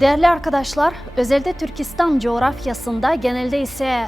Değerli arkadaşlar, özelde Türkistan coğrafyasında genelde ise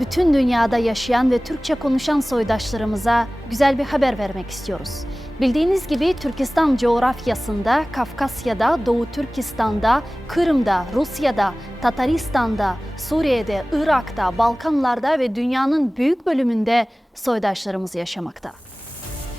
bütün dünyada yaşayan ve Türkçe konuşan soydaşlarımıza güzel bir haber vermek istiyoruz. Bildiğiniz gibi Türkistan coğrafyasında, Kafkasya'da, Doğu Türkistan'da, Kırım'da, Rusya'da, Tataristan'da, Suriye'de, Irak'ta, Balkanlarda ve dünyanın büyük bölümünde soydaşlarımız yaşamakta.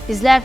Bizler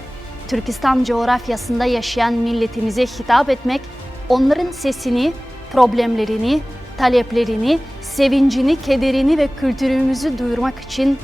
Türkistan coğrafyasında yaşayan milletimize hitap etmek, onların sesini, problemlerini, taleplerini, sevincini, kederini ve kültürümüzü duyurmak için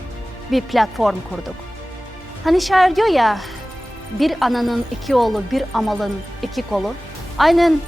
bir platform kurduk. Hani şair diyor ya, bir ananın iki oğlu, bir amalın iki kolu. Aynen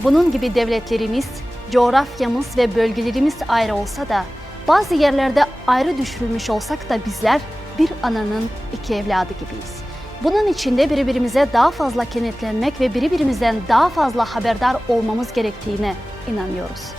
bunun gibi devletlerimiz, coğrafyamız ve bölgelerimiz ayrı olsa da bazı yerlerde ayrı düşürülmüş olsak da bizler bir ananın iki evladı gibiyiz. Bunun için de birbirimize daha fazla kenetlenmek ve birbirimizden daha fazla haberdar olmamız gerektiğine inanıyoruz.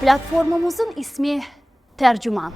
Platformumuzun ismi Tercüman.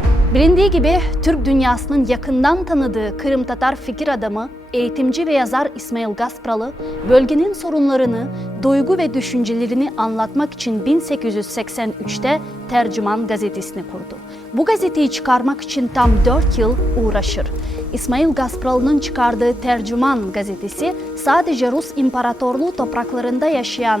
Bilindiği gibi Türk dünyasının yakından tanıdığı Kırım Tatar fikir adamı, eğitimci ve yazar İsmail Gaspralı, bölgenin sorunlarını, duygu ve düşüncelerini anlatmak için 1883'te Tercüman gazetesini kurdu. Bu gazeteyi çıkarmak için tam 4 yıl uğraşır. İsmail Gaspralı'nın çıkardığı Tercüman gazetesi sadece Rus İmparatorluğu topraklarında yaşayan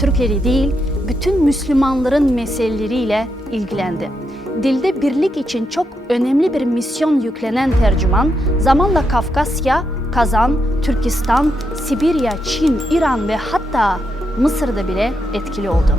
Türkleri değil, bütün Müslümanların meseleleriyle ilgilendi dilde birlik için çok önemli bir misyon yüklenen tercüman, zamanla Kafkasya, Kazan, Türkistan, Sibirya, Çin, İran ve hatta Mısır'da bile etkili oldu.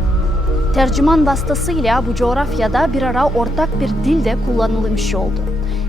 Tercüman vasıtasıyla bu coğrafyada bir ara ortak bir dil de kullanılmış oldu.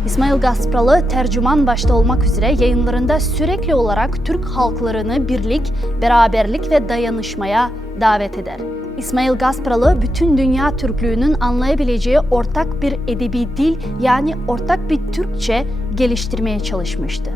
İsmail Gaspralı tercüman başta olmak üzere yayınlarında sürekli olarak Türk halklarını birlik, beraberlik ve dayanışmaya davet eder. İsmail Gaspralı bütün dünya Türklüğünün anlayabileceği ortak bir edebi dil yani ortak bir Türkçe geliştirmeye çalışmıştı.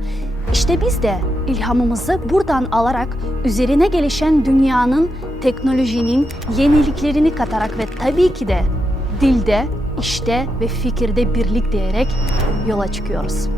İşte biz de ilhamımızı buradan alarak üzerine gelişen dünyanın teknolojinin yeniliklerini katarak ve tabii ki de dilde, işte ve fikirde birlik diyerek yola çıkıyoruz.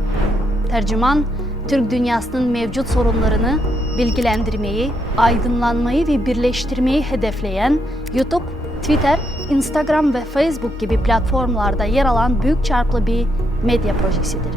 Tercüman, Türk dünyasının mevcut sorunlarını bilgilendirmeyi, aydınlanmayı ve birleştirmeyi hedefleyen YouTube, Twitter, Instagram ve Facebook gibi platformlarda yer alan büyük çarplı bir medya projesidir.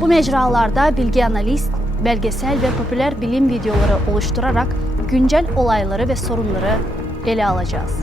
Bu mecralarda bilgi analiz, belgesel ve popüler bilim videoları oluşturarak güncel olayları ve sorunları ele alacağız.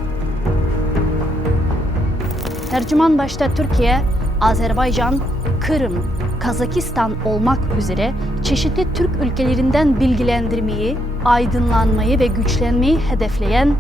Tercüman başta Türkiye, Azerbaycan, Kırım, Kazakistan olmak üzere çeşitli Türk ülkelerinden bilgilendirmeyi, aydınlanmayı ve güçlenmeyi hedefleyen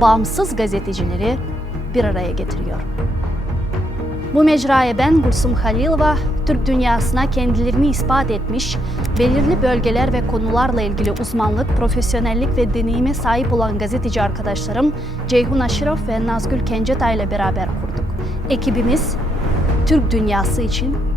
bağımsız gazetecileri bir araya getiriyor. Bu mecraya ben Gülsüm Halilova, Türk dünyasına kendilerini ispat etmiş, belirli bölgeler ve konularla ilgili uzmanlık, profesyonellik ve deneyime sahip olan gazeteci arkadaşlarım Ceyhun Aşıraf ve Nazgül Kencetay ile beraber kurduk. Ekibimiz Türk dünyası için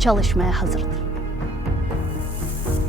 çalışmaya hazırdır.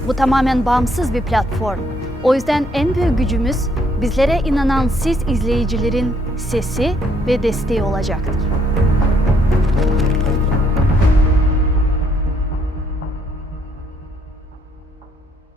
Bu tamamen bağımsız bir platform. O yüzden en büyük gücümüz bizlere inanan siz izleyicilerin sesi ve desteği olacaktır.